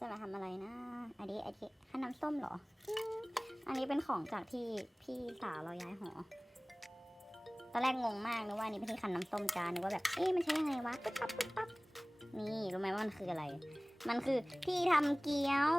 จะมาทำอะไรนะ อันนี้อันนี้ขนมส้มเหรอ อันนี้เป็นของจากที่พี่สาวเราย้ายหอ ตอนแรกงงมากนึกว่านนี้เป็นที่คันน้ำส้มจานนึกว่าแบบ เอ๊ะมันใช้ยังไงวะปึ๊บปั๊บปึ๊บปั๊บนี่รู้ไหมว่ามันคืออะไร มันคือที่ทำเกี๊ยว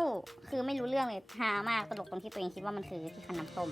คือไม่รู้เรื่องเลยฮามากตลกตรงที่ตัวเองคิดว่ามันคือที่คันน้ำส้ม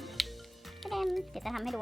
ก็เดมเดี๋ยวจะทำให้ดู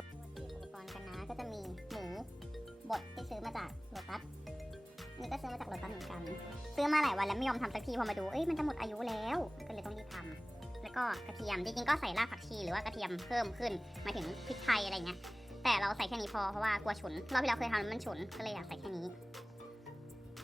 ซื้อมาหลายวันแล้วไม่ยอมทำสักทีพอมาดูเอ้ยมันจะหมดอายุแล้ว ก็เลยต้องรีบทำแล้วก็กระเทียมจริงๆก็ใส่รากผักชีหรือว่ากระเทียมเพิ่มขึ้นมาถึงพริกไทยอะไรเงี้ยแต่เราใส่แค่นี้พอเพราะว่ากลัวฉุนรอบที่เราเคยทำมันฉุนก็เลยอยากใส่แค่นี้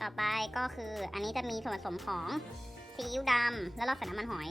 ต่อไปก็คืออันนี้จะมีส่วนผสมของซีอิ๊วดำแล้วเราใส่น้ำมันหอย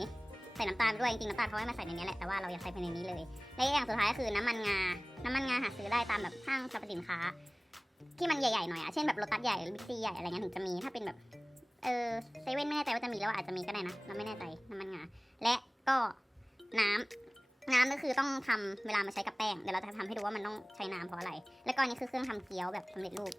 ใส่น้ำตาลด้วยจริงๆน้ำตาลเขาให้มาใส่ในนี้แหละแต่ว่าเราอยากใส่ภายในนี้เลยและอย่างสุดท้ายก็คือน้ำมันงา น้ำมันงาหาซื้อได้ตามแบบห้างสรรพสินค้า ที่มันใหญ่ๆหน่อยอะเช่นแบบโลตัสใหญ่หรือบิ๊กซีใหญ่อะไรเงี้ยถึงจะมีถ้าเป็นแบบ เออเซเว่นไม่แน่ใจว่าจะมีแล้วอาจจะมีก็ได้นะเราไม่แน่ใจน้ำมันงาและก็น้ำน้ำก็คือต้องทำเวลามาใช้กับแป้งเดี๋ยวเราจะทำให้ดูว่ามันต้องใช้น้ำเพราะอะไร แล้วก็อันนี้คือเครื่องทำเกี๊ยวแบบสำเร็จรูป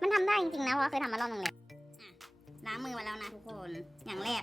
มันทำได้จริงๆนะเพราะเคยทำมารอบนึงแล้วล้างมือมาแล้วนะทุกคนอย่างแรก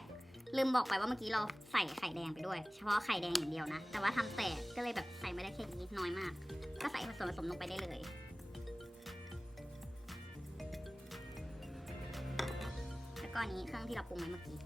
ลืมบอกไปว่าเมื่อกี้เราใส่ไข่แดงไปด้วย เฉพาะไข่แดงอย่างเดียวนะ แต่ว่าทำแตกก็เลยแบบใส่ไม่ได้แค่นี้น้อยมาก ก็ใส่ส่วนผสมลงไปได้เลย ก็อันนี้เครื่องที่เราปรุงไว้เมื่อกี้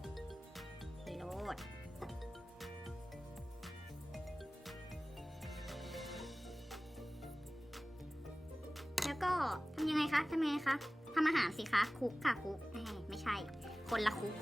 เทโรดแล้วก็ทำยังไงคะทำยังไงคะทำอาหารสิคะคุกค่ะคุกไม่ใช่ คนละคุก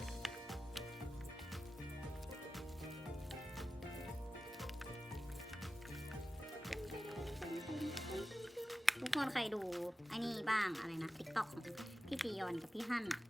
ทุกคนใครดูไอ้นี่บ้างอะไรนะติ๊กต็อกของพี่จียอนกับพี่ฮั่นอะ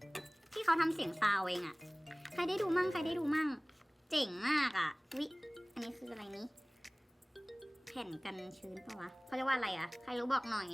เขาทำเสียงซาวเองอะใครได้ดูมั่งใครได้ดูมั่ง เจ๋งมากอะวิ อันนี้คืออะไรนี้ แผ่นกันชื้นปะวะเขาเรียกว่าอะไรอะใครรู้บอกหน่อย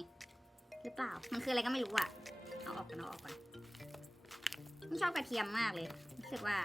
หรือเปล่า มันคืออะไรก็ไม่รู้อะเอาออกกันเอาออกก่อนไม่ชอบกระเทียมมากเลยรู้สึกว่า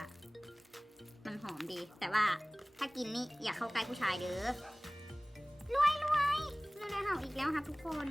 มันหอมดี แต่ว่าถ้ากินนี่อย่าเข้าใกล้ผู้ชายเด้อรวยรวยรวยเห่าอีกแล้วครับทุกคน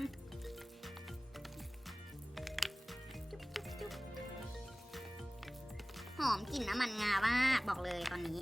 หอมกลิ่นน้ำมันงามากบอกเลยตอนนี้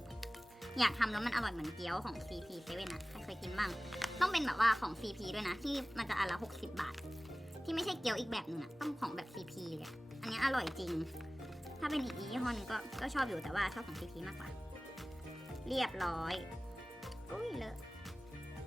อยากทำแล้วมันอร่อยเหมือนเกี๊ยวของ CP 7นะใครเคยกินบ้าง ต้องเป็นแบบว่าของ CP ด้วยนะ ที่มันจะอันละ60 บาท ที่ไม่ใช่เกี๊ยวอีกแบบหนึงอะต้องของแบบ CP เลยอันนี้อร่อยจริง ถ้าเป็นอีกยี่ห้อหนึงก็ก็ชอบอยู่แต่ว่าชอบของ CP มากกว่า เรียบร้อยอุ้ยเลอะ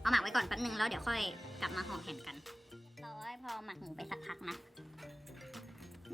เอาหมักไว้ก่อนแป๊บนึงแล้วเดี๋ยวค่อยกลับมาห่อแผ่นกันรียบร้อยพอหมักหมูไปสักพักนะ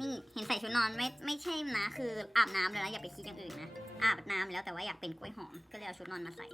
นี่เห็นใส่ชุดนอนไม่ไม่ใช่นะ คืออาบน้ำเลยนะอย่าไปคิดอย่างอื่นนะอาบน้ำแล้วแต่ว่าอยากเป็นกล้วยหอมก็เลยเอาชุดนอนมาใส่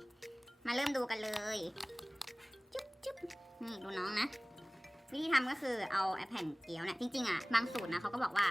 มาเริ่มดูกันเลยจุ๊บจุ๊บนี่ดูน้องนะ วิธีทำก็คือเอาไอ้แผ่นเกี๊ยวเนี่ยจริงๆอะบางสูตรนะเขาก็บอกว่า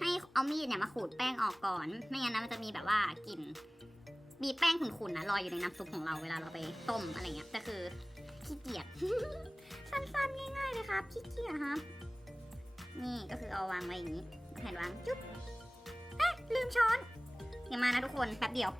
ให้เอามีดเนี่ยมาขูดแป้งออกก่อน ไม่งั้นนะมันจะมีแบบว่ากลิ่นมีแป้งขุ่นๆนะลอยอยู่ในน้ำซุปของเราเวลาเราไปต้มอะไรเงี้ยแต่คือขี้เกียจสั้นๆง่ายๆเลยครับขี้เกียจครับ นี่ก็คือเอาวางไว้อย่างนี้แผ่นวางจุ๊บเอ๊ะลืมช้อนอย่ามานะทุกคนแป๊บเดียว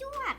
จวด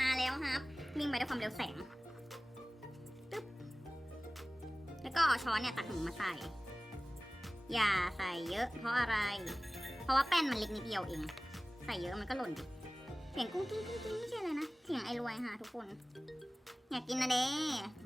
มาแล้วครับวิ่งไปด้วยความเร็วแสงตึ๊บแล้วก็เอาช้อนเนี่ยตักหมูมาใส่ อย่าใส่เยอะเพราะอะไร เพราะว่าแป้นมันเล็กนิดเดียวเอง ใส่เยอะมันก็หล่นดิเสียงกุ้งกิ้งกุ้งกิ้งไม่ใช่เลยนะ เสียงไอรวยค่ะทุกคน อยากกินนะเด้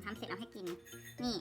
ทำเสร็จแล้วให้กิน นี่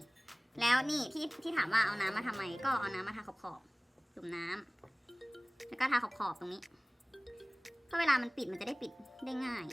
แล้วนี่ที่ที่ถามว่าเอาน้ำมาทำไม ก็เอาน้ำมาทาขอบขอบๆจุ่มน้ำแล้วก็ทาขอบขอบๆตรงนี้เพราะเวลามันปิดมันจะได้ปิดได้ง่าย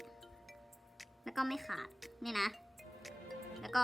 แล้วก็ไม่ขาดนี่นะ แล้วก็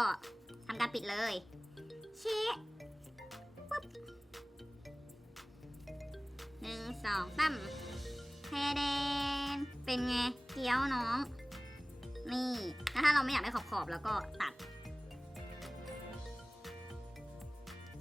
ทำการปิดเลยเชะปุ๊บหนึ่งสองสามเทเดนเป็นไงเกี๊ยวน้อง นี่แล้วถ้าเราไม่อยากได้ขอบๆแล้วก็ตัด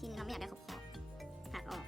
จริงเราไม่อยากได้ขอบๆตัดออก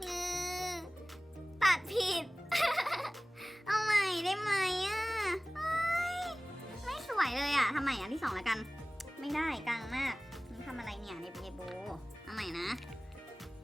เออตัดผิด เอาใหม่ได้ไหมอะเอ้ยไม่สวยเลยอะทำใหม่อันที่สองแล้วกัน ไม่ได้กลางมากทำอะไรเนี่ยในเยโบเอาใหม่นะ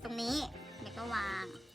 ตรงนี้เด็กก็วางทำ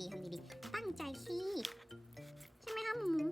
ดีๆทำดีๆตั้งใจสิใช่ไหมคะหมูหมู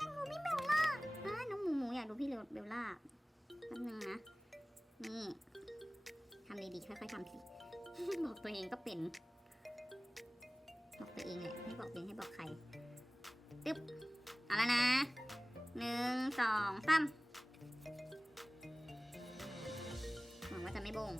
ยังหมูไม่เบลล่ะอะน้องหมูหมูแป๊บนึงนะนี่ทำดีๆค่อยๆทำสิบอกตัวเองก็เป็น บอกตัวเองแหละไม่บอกเองให้บอกใครตึ๊บเอาแล้วนะหนึ่งสองสามหวังว่าจะไม่บง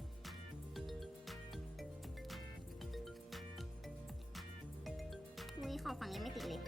อุ้ยขอบฝั่งนี้ไม่ติดเลย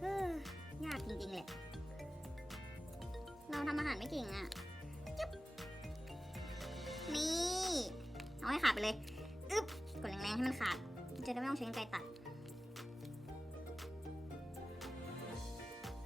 เฮ้อยากจริงๆแหละ เราทำอาหารไม่เก่งอะ่ะจึ๊บนี่ เอาให้ขาดไปเลย อึ๊บ กดแรงๆให้มันขาด จะได้ไม่ต้องใช้กรรไกรตัด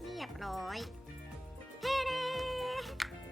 เรียบร้อยเฮ้เด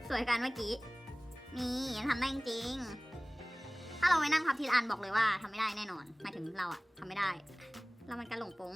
สวยกันเมื่อกี้ นี่ยังทำได้จริงถ้าเราไปนั่งพับทีละอันบอกเลยว่าทำไม่ได้แน่นอนหมายถึงเราอะทำไม่ได้ เรามันการหลงโป้ง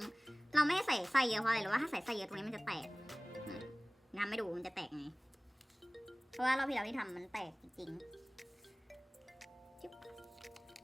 เราไม่ให้ใส่ไส้เยอะเพราะอะไรหรือว่าถ้าใส่ไส้เยอะตรงนี้มันจะแตกอืมทำไม่ดูมันจะแตกไงเพราะว่าเราพี่เราที่ทำมันแตกจริงจุ๊บ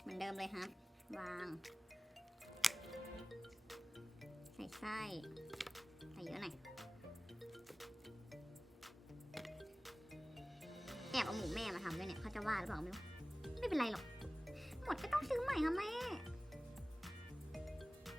เหมือนเดิมเลยครับ วาง ใส่ไส้ใส่เยอะหน่อยแอบเอาหมูแม่มาทำด้วยเนี่ยเขาจะว่าหรือเปล่าไม่รู้ไม่เป็นไรหรอก หมดก็ต้องซื้อใหม่ค่ะแม่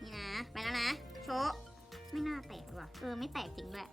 นี่นะ ไปแล้วนะ โชะไม่น่าแตกว่ะ เออ ไม่แตกจริงด้วย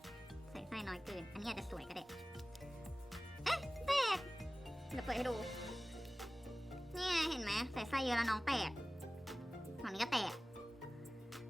ใส่ไส้น้อยเกิน อันนี้อาจจะสวยก็ได้ เอ๊ะ แตก เดี๋ยวเปิดให้ดู นี่ไงเห็นไหม ใส่ไส้เยอะแล้วน้องแตกฝั่งนี้ก็แตก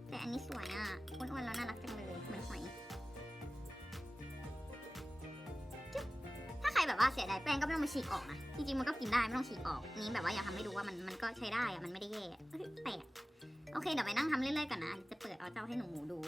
แต่อันนี้สวยอะ อ้วนๆแล้วน่ารักจังเลยเหมือนหอยถ้าใครแบบว่าเสียดายแป้งก็ไม่ต้องมาฉีกออกนะ จริงๆมันก็กินได้ไม่ต้องฉีกออก นี้แบบว่าอยากทำให้ดูว่ามันมันก็ใช้ได้อะมันไม่ได้แย่แตก โอเค เดี๋ยวไปนั่งทำเรื่อยๆก่อนนะ จะเปิดออเจ้าให้หนูหมูดู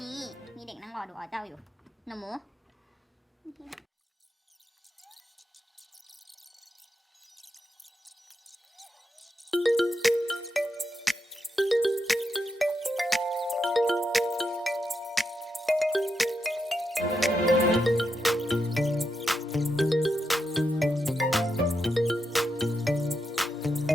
นี่ มีเด็กนั่งรอดูออเจ้าอยู่ หนูหมู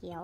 เกี๊ยว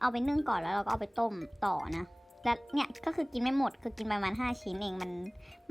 เอาไปนึ่งก่อนแล้วเราก็เอาไปต้มต่อนะ แล้วเนี่ยก็คือกินไม่หมด คือกินประมาณห้าชิ้นเองมัน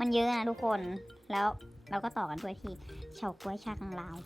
มันเยอะนะทุกคน แล้วเราก็ต่อกันด้วยที่เฉาก๊วยชากังลาว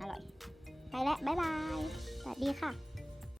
อร่อย ไปแล้วบ๊ายบาย สวัสดีค่ะ